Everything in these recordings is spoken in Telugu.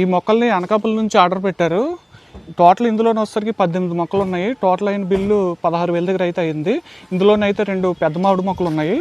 ఈ మొక్కల్ని అనకాపల్లి నుంచి ఆర్డర్ పెట్టారు. టోటల్ ఇందులోనే వచ్చేసరికి పద్దెనిమిది మొక్కలు ఉన్నాయి. టోటల్ అయిన బిల్లు పదహారు వేల దగ్గర అయితే అయింది. ఇందులోనైతే రెండు పెద్ద మామిడి మొక్కలు ఉన్నాయి.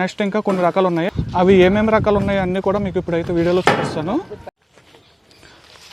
నెక్స్ట్ ఇంకా కొన్ని రకాలు ఉన్నాయి. అవి ఏమేమి రకాలు ఉన్నాయి అన్నీ కూడా మీకు ఇప్పుడైతే వీడియోలో చూపిస్తాను.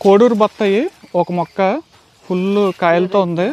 కోడూరు బత్తాయి ఒక మొక్క ఫుల్ కాయలతో ఉంది.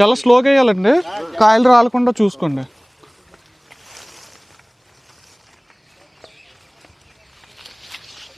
చాలా స్లోగా వేయాలండి. కాయలు రాలకుండా చూసుకోండి.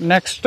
నెక్స్ట్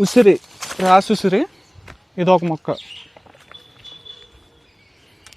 ఉసిరి రాసి ఉసిరి. ఇది ఒక మొక్క.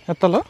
ఎత్తలో?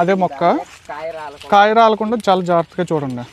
అదే మొక్క. కాయ రాల కాయ రాలకుండా చాలా జాగ్రత్తగా చూడండి.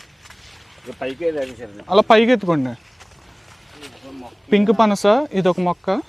అలా పైకి ఎత్తుకోండి పింక్ పనస ఇది ఒక మొక్క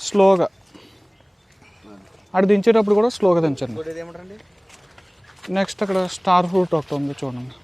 స్లోగా. అక్కడ దించేటప్పుడు కూడా స్లోగా దించండి. నెక్స్ట్ అక్కడ స్టార్ ఫ్రూట్ ఒకటి ఉంది చూడండి.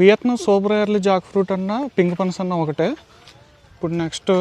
Vietnam super early jack fruit అన్న పింక్ పనస్ అన్న ఒకటే. ఇప్పుడు నెక్స్ట్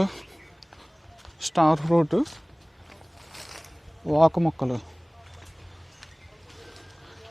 స్టార్ ఫ్రూట్ వాక మొక్కలు.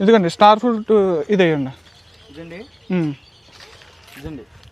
ఇదిగండి స్టార్ ఫ్రూట్ ఇదేయండి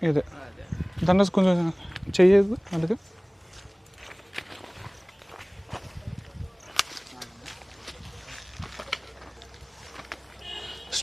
ఇదే. దాన్ని కొంచెం చెయ్యదు అందుకే.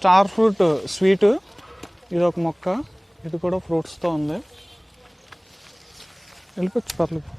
స్టార్ ఫ్రూట్ స్వీట్ ఇది ఒక మొక్క ఇది కూడా ఫ్రూట్స్తో ఉంది వెళ్ళిపోవచ్చు పర్లేదు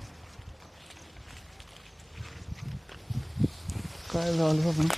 కాయలు రాలిపోతుంది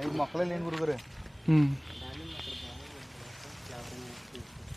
ఐదు మొక్కలే లేని గురుగురు.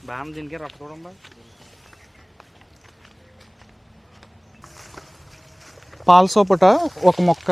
బాగా దీనికి రొక్క పాలసోపట ఒక మొక్క.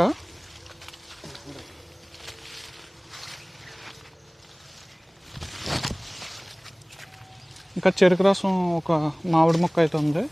ఇంకా చెరుకు రసం ఒక మామిడి మొక్క అయితే ఉంది.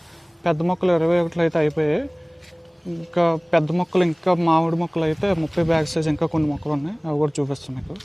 పెద్ద మొక్కలు ఇరవై ఒకటిలో అయితే అయిపోయాయి. ఇంకా పెద్ద మొక్కలు ఇంకా మామిడి మొక్కలు అయితే ముప్పై బ్యాగ్ సైజ్ ఇంకా కొన్ని మొక్కలు ఉన్నాయి. అవి కూడా చూపిస్తాను మీకు.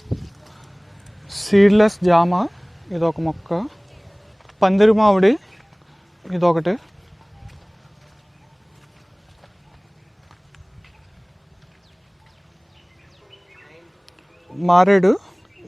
సీడ్లెస్ జామ ఇది ఒక మొక్క. పందిరి మామిడి ఇది ఒకటి మారేడు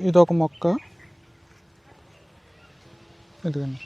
ఇది ఒక మొక్క. ఇదిగోండి.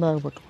బ్యాగ్ పట్టు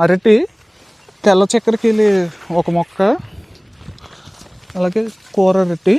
అరటి తెల్ల చక్కెరకి ఒక మొక్క. అలాగే కూర అరటి.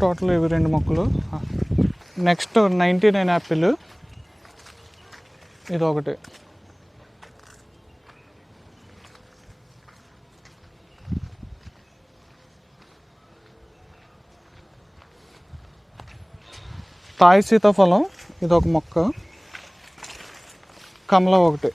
టోటల్ ఇవి రెండు మొక్కలు. Next ninety nine apple. ఇది ఒకటి తాయి సీతాఫలం ఇది ఒక మొక్క. కమల ఒకటి.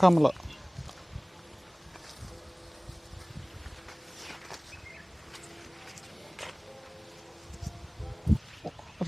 కమల.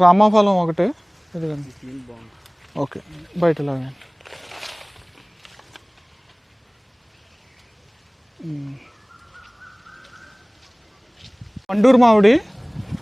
రామాఫలం ఒకటి. ఇదిగోండి. ఓకే బయట లాగండి పండూరు మామిడి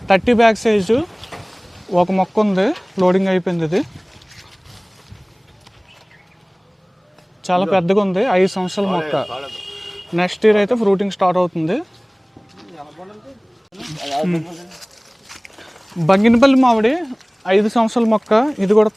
థర్టీ బ్యాగ్ సైజు ఒక మొక్క ఉంది లోడింగ్ అయిపోయింది ఇది. చాలా పెద్దగా ఉంది ఐదు సంవత్సరాల మొక్క. నెక్స్ట్ ఇయర్ అయితే ఫ్రూటింగ్ స్టార్ట్ అవుతుంది. బంగినపల్లి మామిడి ఐదు సంవత్సరాల మొక్క ఇది కూడా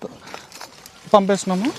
పంపిస్తున్నాము.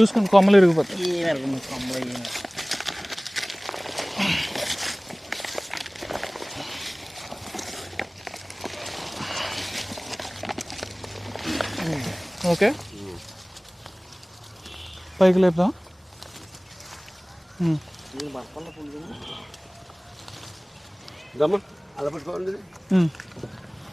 చూసుకుని కొమ్మలు ఇరిగిపోతాయి. కొమ్మలు ఓకే. పైకి లేపుదాం. ఉమ్.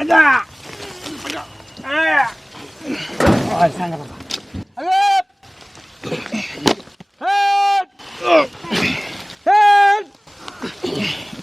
ఇది లేపాలా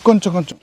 కొంచెం కొంచెం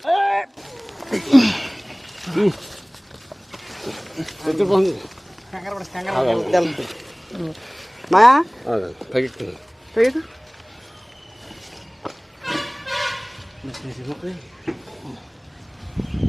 మాయా పైకి పైకి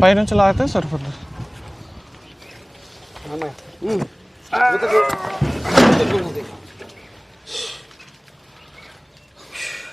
పైనుంచి లాగితే సరిపోతుంది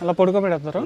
అలా పడుకోబెడతారు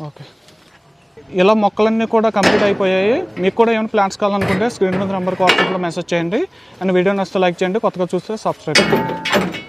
ఓకే. ఇలా మొక్కలన్నీ కూడా కంప్లీట్ అయిపోయాయి. మీకు కూడా ఏమైనా ప్లాన్స్ కావాలనుకుంటే స్క్రీన్ మీద నెంబర్కి వాట్సాప్లో మెసేజ్ చేయండి. అండ్ వీడియో నచ్చితే లైక్ చేయండి. కొత్తగా చూస్తే సబ్స్క్రైబ్ చేయండి.